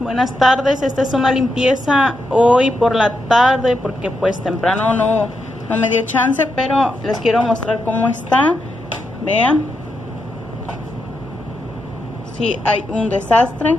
Buenas tardes, esta es una limpieza hoy por la tarde porque pues temprano no, no me dio chance, pero les quiero mostrar cómo está. Vean. Sí, hay un desastre.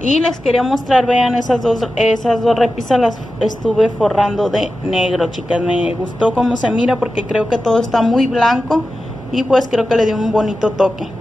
Y les quería mostrar, vean, esas dos, esas dos repisas las estuve forrando de negro, chicas. Me gustó cómo se mira porque creo que todo está muy blanco y pues creo que le dio un bonito toque.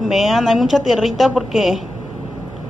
Vean, hay mucha tierrita porque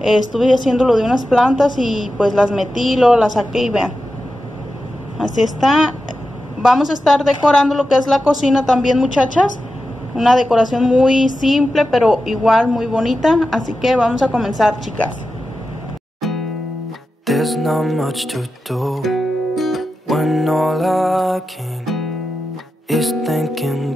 estuve haciéndolo de unas plantas y pues las metí, lo las saqué y vean. Así está. Vamos a estar decorando lo que es la cocina también, muchachas. Una decoración muy simple, pero igual muy bonita. Así que vamos a comenzar, chicas.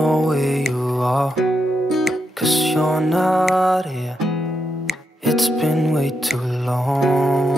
Know where you are, cause you're not here. It's been way too long.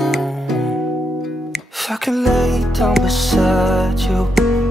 If I could lay down beside you,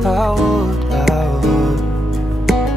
I would, I would.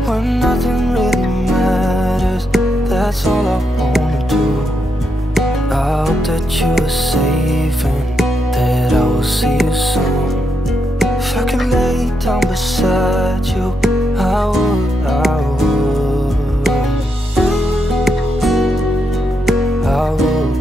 When nothing really matters, that's all I wanna do. I hope that you are safe and that I will see you soon. If I could lay down beside you, I would, I would I would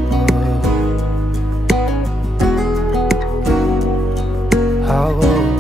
I would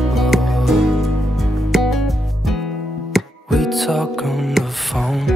We talk on the phone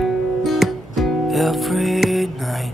every night.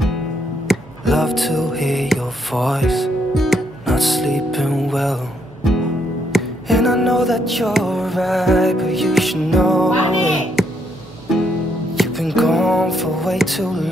Love to hear your voice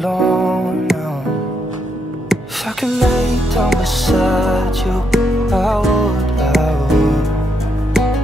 long now. If I could lay down beside you, I would, I would.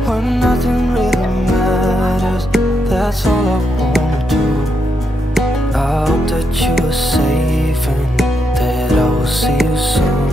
When nothing really matters, that's all I wanna do. I hope that you are safe and that I will see you soon.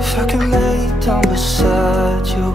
If I could lay down beside you.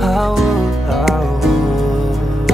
I would, I would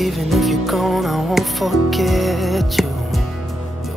Even if you're gone, I won't forget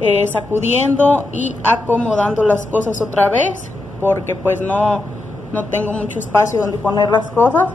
eh, sacudiendo y acomodando las cosas otra vez porque pues no, no tengo mucho espacio donde poner las cosas.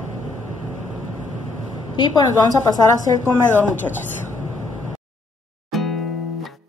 Y pues vamos a pasar hacia el comedor, muchachas.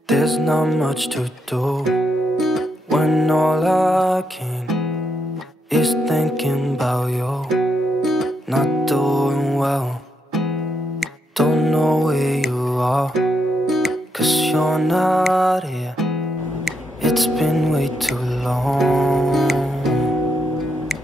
There's not much to do when all I can is thinking about you. not doing well. Don't know where you're not here. It's been way too long.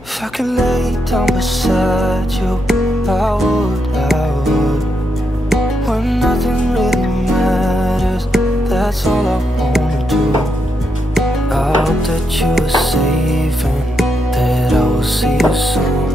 If I could lay down beside you, I would, I would. When nothing really matters, that's all I wanna do. I hope that you are safe and that I will see you soon.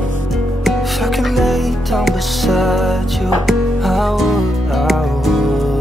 If I could lay down beside you, I would, I would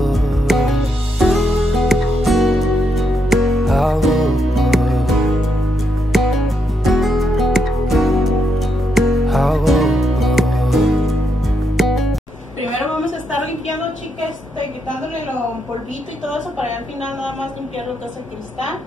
este, quitándole lo polvito y todo eso para al final nada más limpiar lo que es el cristal.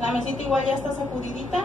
La mesita igual ya está sacudidita.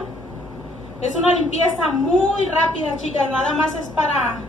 Es una limpieza muy rápida, chicas. Nada más es para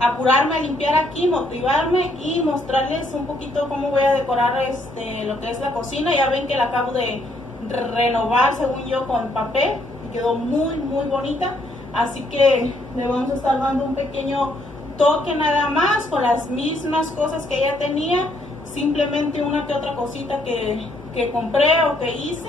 apurarme a limpiar aquí, motivarme y mostrarles un poquito cómo voy a decorar este lo que es la cocina. Ya ven que la acabo de renovar según yo con papel quedó muy muy bonita. Así que le vamos a estar dando un pequeño toque nada más con las mismas cosas que ya tenía. Simplemente una que otra cosita que, que compré o que hice.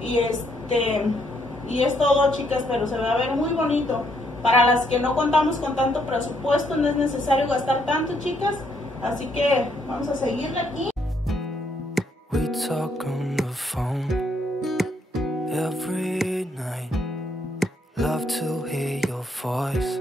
Y este y es todo chicas, pero se va a ver muy bonito. Para las que no contamos con tanto presupuesto, no es necesario gastar tanto, chicas. Así que vamos a seguirle aquí. We talk on the phone every night. Love to hear your voice.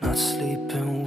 Not sleeping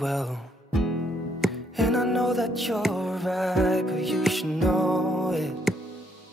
You're right, but you should know it.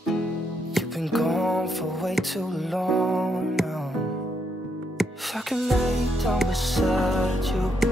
You've been gone for way too long now. If I could lay down beside you,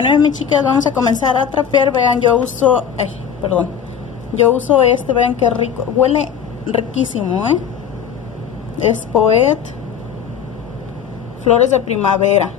Bueno, mis chicas, vamos a comenzar a trapear. Vean, yo uso, perdón. Yo uso este, vean qué rico. Huele riquísimo, ¿eh? Es Poet Flores de Primavera.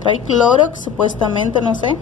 Trae Clorox, supuestamente, no sé.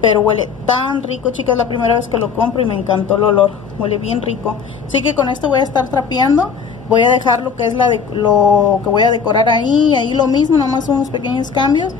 Pero huele tan rico, chicas. La primera vez que lo compro y me encantó el olor. Huele bien rico. Así que con esto voy a estar trapeando. Voy a dejar lo que es la de, lo que voy a decorar ahí. Ahí lo mismo, nomás unos pequeños cambios.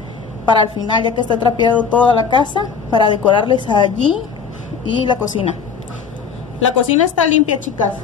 Para al final, ya que está trapeado toda la casa. Para decorarles allí y la cocina. La cocina está limpia, chicas.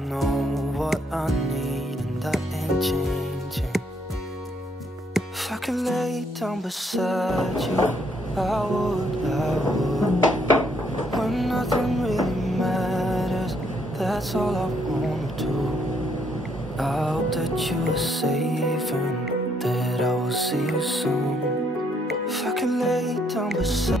I could lay down beside you, I would, I would. When nothing really matters, that's all I wanna do. I hope that you are safe and that I will see you soon. If I could lay down beside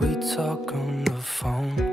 we talk on the phone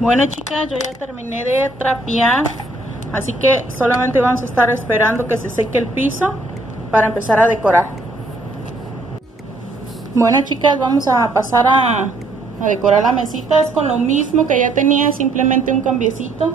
Bueno, chicas, yo ya terminé de trapear. Así que solamente vamos a estar esperando que se seque el piso para empezar a decorar. Bueno, chicas, vamos a pasar a, decorar la mesita. Es con lo mismo que ya tenía, simplemente un cambiecito.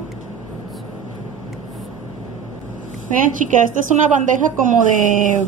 Vean, chicas, esta es una bandeja como de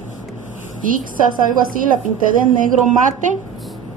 Ixas, algo así. La pinté de negro mate.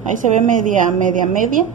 Ahí se ve media, media, media.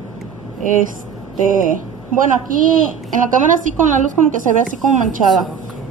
Este, bueno, aquí en la cámara sí con la luz como que se ve así como manchada.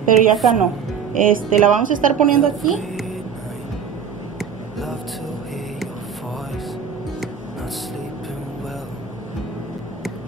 Pero ya acá no. Este, la vamos a estar poniendo aquí.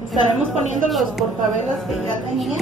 Estaremos poniendo los portavelas que ya tenía.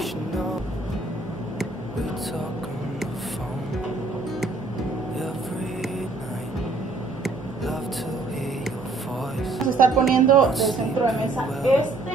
Vamos a estar poniendo del centro de mesa este.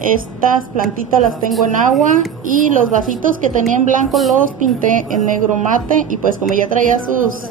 Estas plantitas las tengo en agua y los vasitos que tenía en blanco los pinté en negro mate y pues como ya traía sus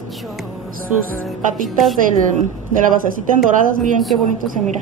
sus patitas del, de la basecita en doradas, miren qué bonito se mira.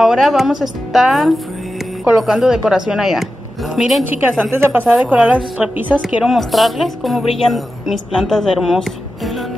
Ahora vamos a estar colocando decoración allá. Miren chicas, antes de pasar a decorar las repisas quiero mostrarles cómo brillan mis plantas de hermoso.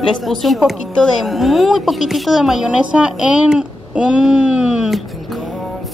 Les puse un poquito de, muy poquitito de mayonesa en un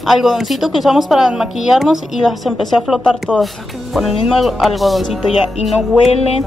algodoncito que usamos para maquillarnos y las empecé a flotar todas con el mismo algodoncito ya y no huelen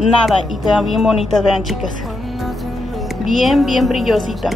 nada y quedan bien bonitas, vean chicas. Bien, bien brillosita.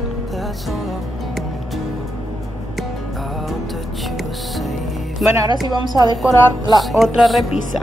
Bueno, ahora sí vamos a decorar la otra repisa.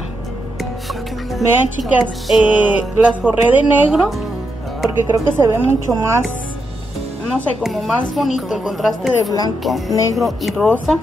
Vean chicas, eh, las forré de negro porque creo que se ve mucho más, no sé, como más bonito el contraste de blanco, negro y rosa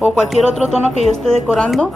o cualquier otro tono que yo esté decorando.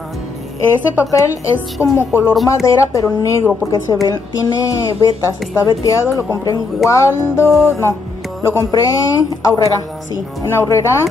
Ese papel es como color madera pero negro porque se ve, tiene vetas, está veteado, lo compré en Waldo, no, lo compré en Aurrera, sí, en Aurrera.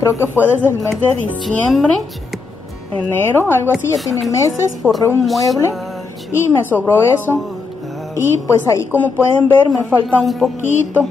Creo que fue desde el mes de diciembre, enero, algo así, ya tiene meses, forré un mueble y me sobró eso. Y pues ahí como pueden ver me falta un poquito.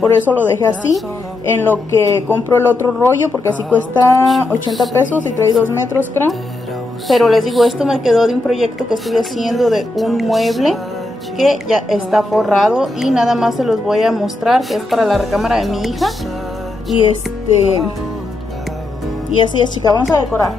Por eso lo dejé así. En lo que compro el otro rollo porque así cuesta 80 pesos y trae 2 metros creo. Pero les digo esto me quedó de un proyecto que estoy haciendo de un mueble que ya está forrado y nada más se los voy a mostrar que es para la recámara de mi hija. Y este y así es chica vamos a decorar.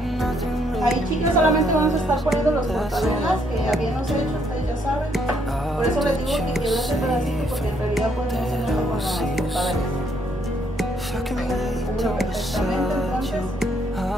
Ahí chicas solamente vamos a estar poniendo los portavelas que habíamos hecho ustedes ya saben. Por eso les digo que quiero ese pedacito porque en realidad pues no se nota con perfectamente entonces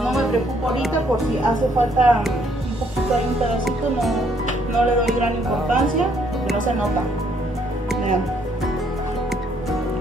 no me preocupo ahorita por si hace falta un poquito un pedacito no, no le doy gran importancia se nota.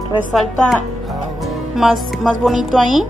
Resalta más, más bonito ahí.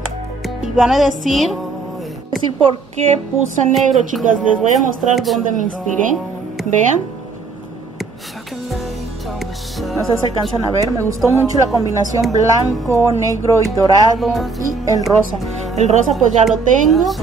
Y van a decir decir por qué puse negro chicas. Les voy a mostrar dónde me inspiré. Vean. No sé si alcanzan a ver. Me gustó mucho la combinación blanco negro y dorado y el rosa. El rosa pues ya lo tengo.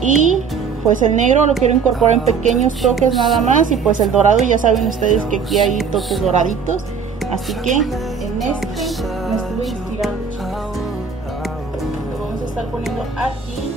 Y pues el negro lo quiero incorporar en pequeños toques nada más y pues el dorado ya saben ustedes que aquí hay toques doraditos así que en este me estuve inspirando lo vamos a estar poniendo aquí.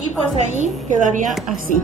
Y pues ahí quedaría así.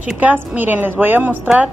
chicas miren les voy a mostrar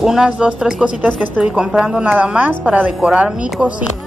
unas dos tres cositas que estoy comprando nada más para decorar mi cocina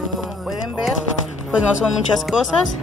pues no son muchas cosas.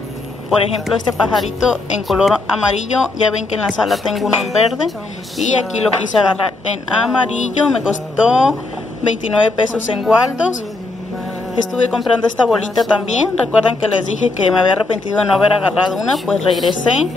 Por ejemplo este pajarito en color amarillo ya ven que en la sala tengo uno en verde y aquí lo quise agarrar en amarillo me costó 29 pesos en Waldos. Estuve comprando esta bolita también recuerdan que les dije que me había arrepentido de no haber agarrado una pues regresé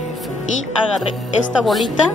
y agarré esta bolita.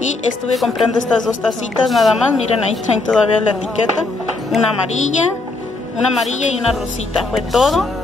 Y estuve comprando estas dos tacitas nada más miren ahí traen todavía la etiqueta una amarilla una amarilla y una rosita fue todo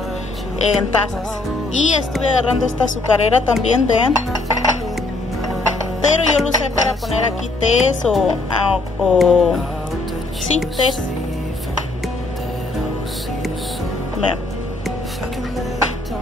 en tazas. Y estuve agarrando esta azucarera también vean. Pero yo lo usé para poner aquí tés o, o, sí, tés. Vean.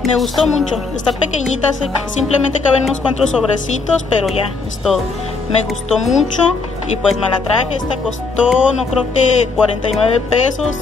Me gustó mucho, está pequeñita, simplemente caben unos cuantos sobrecitos, pero ya, es todo. Me gustó mucho y pues me la traje, esta costó no creo que 49 pesos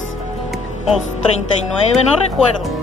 o 39, no recuerdo.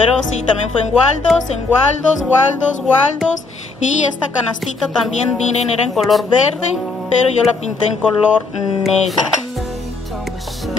Pero sí, también fue en Waldos, en Waldos, Waldos, Waldos. Y esta canastita también, miren, era en color verde, pero yo la pinté en color negro.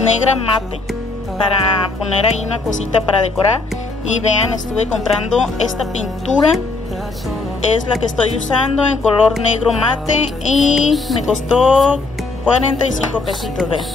Negra mate, para poner ahí una cosita para decorar y vean estuve comprando esta pintura es la que estoy usando en color negro mate y me costó 45 pesitos vean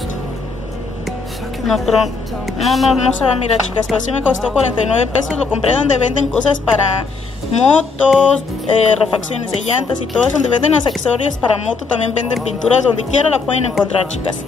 no creo no no no se va a mirar chicas pero sí me costó 49 pesos lo compré donde venden cosas para motos eh, refacciones de llantas y todo eso donde venden accesorios para moto también venden pinturas donde quiera la pueden encontrar chicas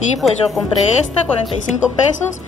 y pues yo compré esta 45 pesos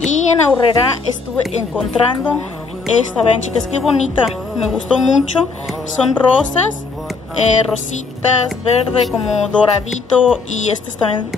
y en Aurrera estuve encontrando esta, vean chicas, qué bonita, me gustó mucho. Son rosas, eh, rositas, verde, como doradito y estas también.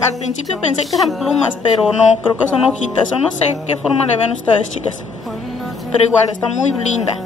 Al principio pensé que eran plumas, pero no, creo que son hojitas o no sé qué forma le ven ustedes chicas. Pero igual, está muy linda.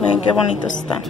Ven qué bonitos están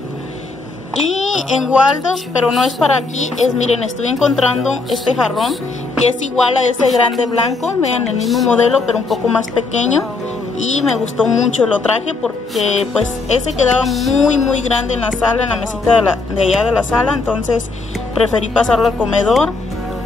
y en Waldos, pero no es para aquí, es miren, estoy encontrando este jarrón que es igual a ese grande blanco, vean el mismo modelo pero un poco más pequeño y me gustó mucho, lo traje porque pues ese quedaba muy muy grande en la sala, en la mesita de, allá de la sala, entonces preferí pasarlo al comedor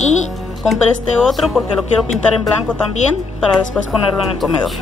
y compré este otro porque lo quiero pintar en blanco también para después ponerlo en el comedor.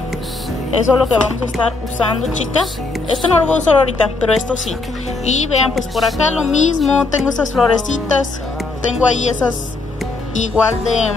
Eso es lo que vamos a estar usando, chicas. Este no lo voy a usar ahorita, pero esto sí. Y vean, pues por acá lo mismo. Tengo esas florecitas. Tengo ahí esas igual de,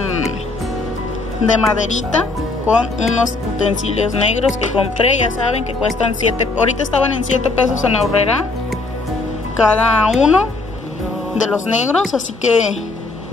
mm, de maderita con unos utensilios negros que compré. Ya saben que cuestan 7. Ahorita estaban en 7 pesos en ahorrera cada uno de los negros. Así que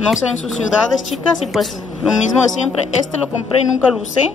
no sé en sus ciudades, chicas. Y pues lo mismo de siempre. Este lo compré y nunca lo usé.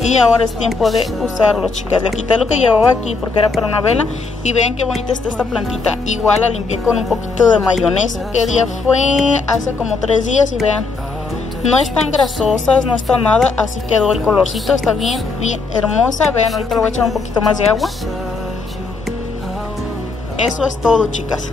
Y ahora es tiempo de usarlo, chicas. Le quité lo que llevaba aquí porque era para una vela. Y vean qué bonita está esta plantita. Igual la limpié con un poquito de mayonesa. ¿Qué día fue? Hace como tres días y vean. No están grasosas, no está nada. Así quedó el colorcito. Está bien, bien hermosa. Vean, ahorita le voy a echar un poquito más de agua. Eso es todo, chicas.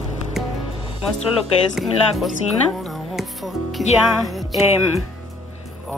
Muestro lo que es la cocina. Ya, eh,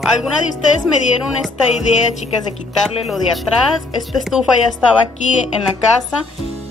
Alguna de ustedes me dieron esta idea, chicas, de quitarle lo de atrás. Esta estufa ya estaba aquí en la casa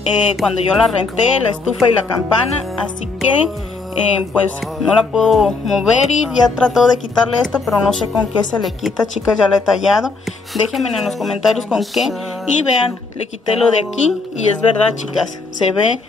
eh, cuando yo la renté, la estufa y la campana. Así que, eh, pues, no la puedo mover y ya trató de quitarle esto, pero no sé con qué se le quita, chicas, ya la he tallado. Déjenme en los comentarios con qué. Y vean, le quité lo de aquí y es verdad, chicas, se ve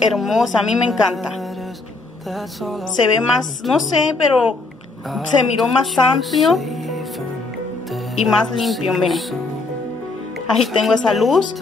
hermosa, a mí me encanta. Se ve más, no sé, pero se miró más amplio y más limpio, miren. Ahí tengo esa luz.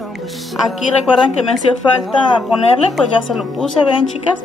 Aquí recuerdan que me hacía falta ponerle, pues ya se lo puse, vean chicas.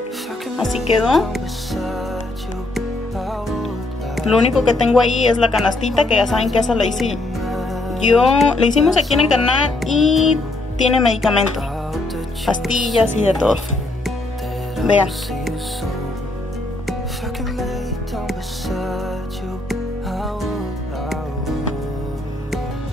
Así quedó. Lo único que tengo ahí es la canastita, que ya saben que esa la hice yo. La hicimos aquí en el canal y tiene medicamento. Pastillas y de todo. Vean.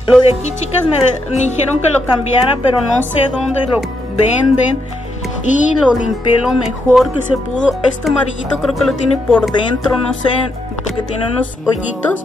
Lo de aquí, chicas, me dijeron que lo cambiara, pero no sé dónde lo venden. Y lo limpié lo mejor que se pudo. Este amarillito creo que lo tiene por dentro, no sé, porque tiene unos hoyitos.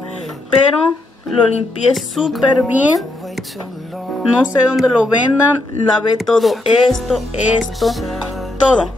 Pero lo limpié súper bien. No sé dónde lo vendan. Lavé todo esto, esto, todo.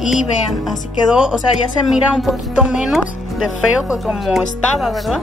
Y vean, así quedó. O sea, ya se mira un poquito menos de feo que como estaba, ¿verdad?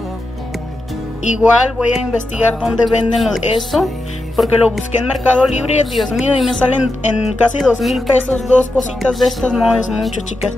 Igual voy a investigar dónde venden eso. Porque lo busqué en Mercado Libre, Dios mío, y me salen en casi dos mil pesos dos cositas de estas. No es mucho, chicas.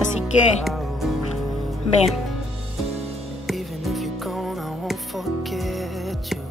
Así que, vean.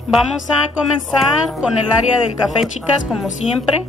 Vamos a comenzar con el área del café, chicas, como siempre.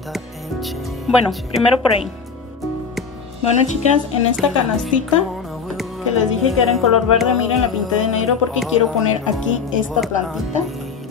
Bueno, primero por ahí. Bueno, chicas, en esta canastita que les dije que era en color verde, miren la pinté de negro porque quiero poner aquí esta plantita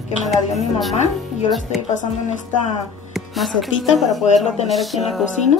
que me la dio mi mamá. Y yo la estoy pasando en esta macetita para poderla tener aquí en la cocina.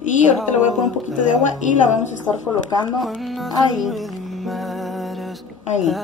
Y ahorita le voy a poner un poquito de agua y la vamos a estar colocando ahí. Ahí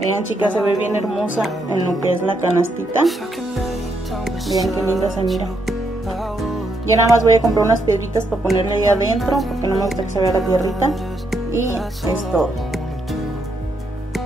Vean chicas, se ve bien hermosa en lo que es la canastita. Vean qué linda se mira. Ya nada más voy a comprar unas piedritas para ponerle ahí adentro, porque no me gusta que se vea la tierrita. Y es todo.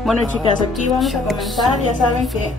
Bueno chicas, aquí vamos a comenzar. Ya saben que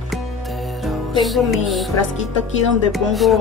tengo mi frasquito aquí donde pongo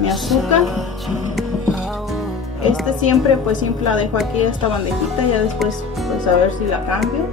mi azúcar. Este siempre, pues siempre la dejo aquí esta bandejita, ya después pues a ver si la cambio.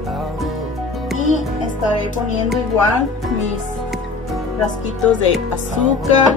Y estaré poniendo igual mis frasquitos de azúcar.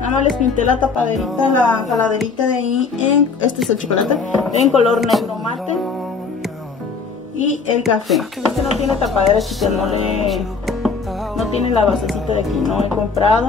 Nada más les pinté la tapaderita, la jaladerita de ahí, en, este es el chocolate, en color negro mate. Y el café. Este no tiene tapadera, que no le... No tiene la basecita de aquí, no he comprado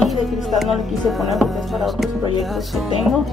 y de cristal no le quise poner porque es para otros proyectos que tengo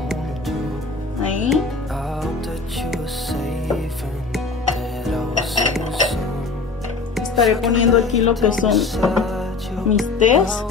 ahí estaré poniendo aquí lo que son mis tés.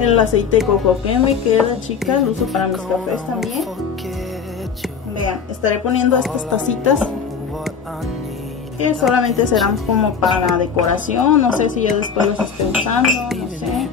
El aceite de coco que me queda chicas lo uso para mis cafés también. Vean estaré poniendo estas tacitas que solamente serán como para decoración. No sé si ya después los esté usando no sé.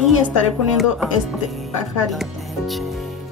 Y estaré poniendo este pajarito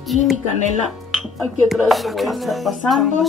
y mi canela aquí atrás lo voy a estar pasando.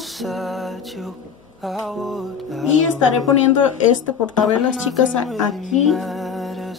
Y estaré poniendo este portavelas, chicas, aquí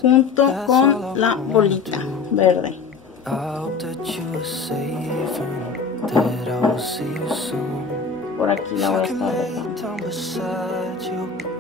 junto con la bolita verde. Por aquí la voy a estar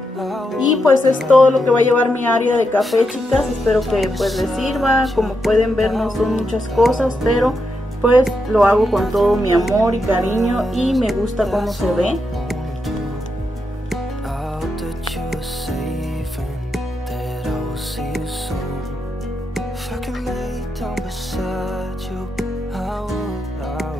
y pues es todo lo que va a llevar mi área de café chicas. Espero que pues les sirva. Como pueden ver no son muchas cosas pero pues lo hago con todo mi amor y cariño y me gusta cómo se ve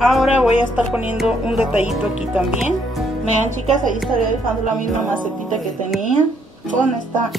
Ahora voy a estar poniendo un detallito aquí también. Vean chicas, ahí estaría dejando la misma macetita que tenía con esta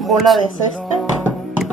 bola de césped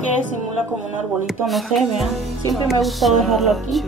que simula como un arbolito, no sé, vean. Siempre me ha gustado dejarlo aquí.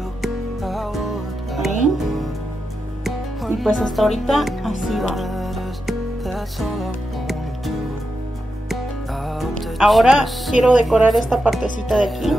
Ahí. Y pues hasta ahorita así va. Ahora quiero decorar esta partecita de aquí.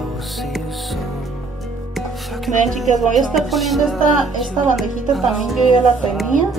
Vean chicas, voy a estar poniendo esta, esta bandejita también que ya la tenía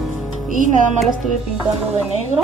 y nada más la estuve pintando de negro.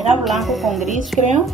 Era blanco con gris creo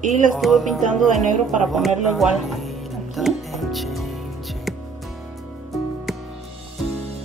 y la estuve pintando de negro para ponerla igual aquí.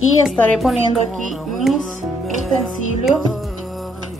Y estaré poniendo aquí mis utensilios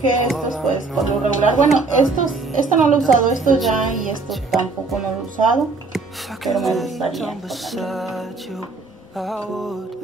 que estos pues por lo regular, bueno estos, esto no lo he usado, esto ya y esto tampoco no lo he usado pero me gustaría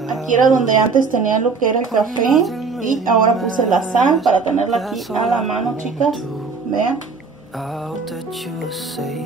Aquí era donde antes tenía lo que era el café y ahora puse la sal para tenerla aquí a la mano, chicas. Vean.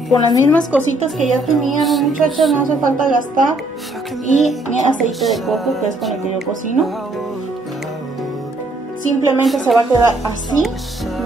Con las mismas cositas que ya tenían, muchachas, no hace falta gastar. Y mi aceite de coco, que es con el que yo cocino. Simplemente se va a quedar así.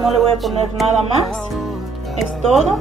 No le voy a poner nada más. Es todo.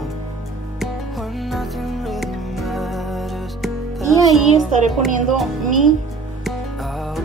Y ahí estaré poniendo mi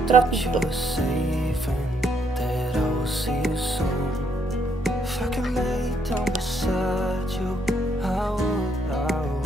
trapito.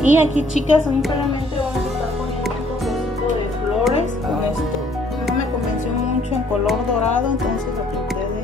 Y aquí chicas simplemente vamos a estar poniendo un poquito de flores con esto no me convenció mucho en color dorado entonces lo pinté de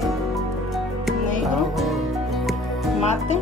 negro. Mate.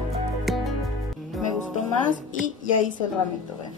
Me gustó más y ya hice el ramito vean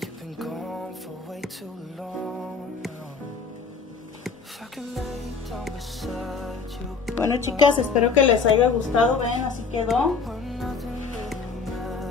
bueno chicas, espero que les haya gustado, ven, así quedó.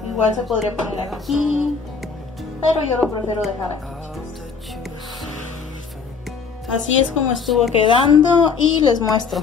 Igual se podría poner aquí, pero yo lo prefiero dejar aquí. Así es como estuvo quedando y les muestro.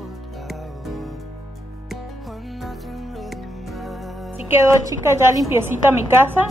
quedó chicas ya limpiecita mi casa.